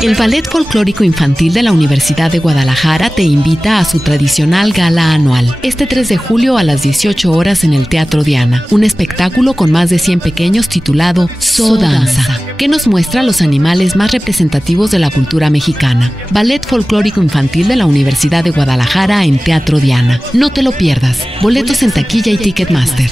El Ballet Folclórico Infantil de la Universidad de Guadalajara te invita a su tradicional gala anual, este 3 de julio a las 18 horas en el Teatro Diana, un espectáculo con más de 100 pequeños titulado So Danza, que nos muestra los animales más representativos de la cultura mexicana. Ballet Folclórico Infantil de la Universidad de Guadalajara en Teatro Diana. No te lo pierdas. Boletos en taquilla y Ticketmaster.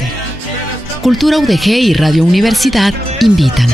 Cultura UDG y Radio Universidad invitan.